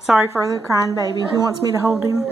Sorry for the crying baby. He wants me to hold him.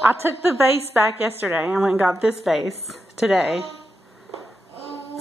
I took the vase back yesterday and went and got this vase today.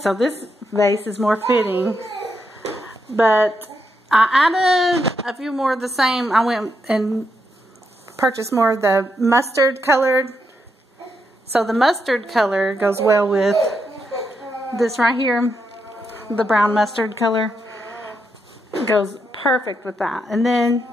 So this vase is more fitting. But I added a few more of the same. I went and purchased more of the mustard colored. So the mustard color goes well with this right here. The brown mustard color goes perfect with that. And then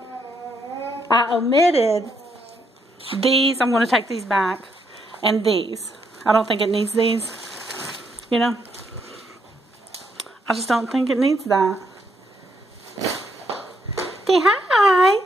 I omitted these. I'm going to take these back. And these. I don't think it needs these. You know? I just don't think it needs that. Say hi.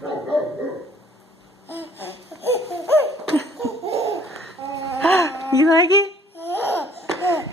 you like it?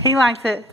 He likes it.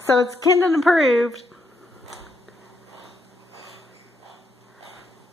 So it's Kendon approved.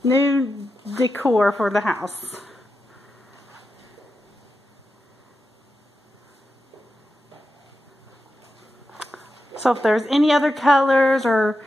New decor for the house. So if there's any other colors or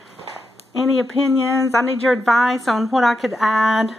any opinions, I need your advice on what I could add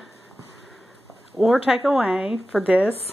or take away for this.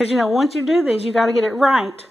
Because, you know, once you do these, you got to get it right,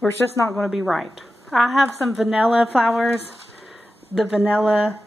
or it's just not going to be right. I have some vanilla flowers, the vanilla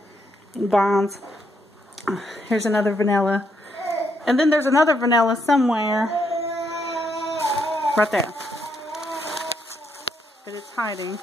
vines. Here's another vanilla. And then there's another vanilla somewhere. Right there. But it's hiding.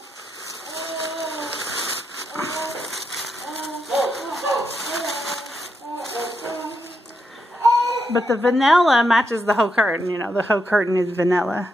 But the vanilla matches the whole curtain. You know, the whole curtain is vanilla.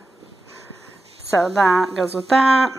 So that goes with that.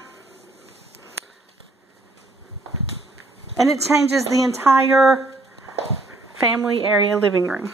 And it changes the entire family area living room.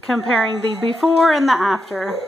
Comparing the before and the after.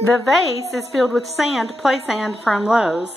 The vase is filled with sand, play sand from Lowe's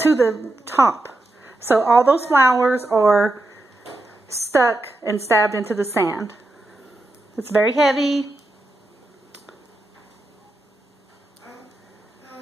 to the top. So all those flowers are stuck and stabbed into the sand. It's very heavy.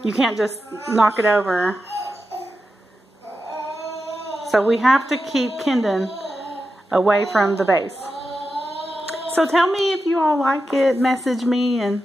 You can't just knock it over. So we have to keep Kendon away from the vase. So tell me if you all like it. Message me and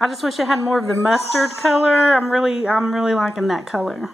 I just wish it had more of the mustard color. I'm really, I'm really liking that color.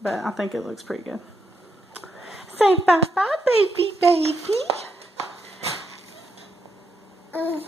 But I think it looks pretty good. Say bye-bye, baby, baby. Uh.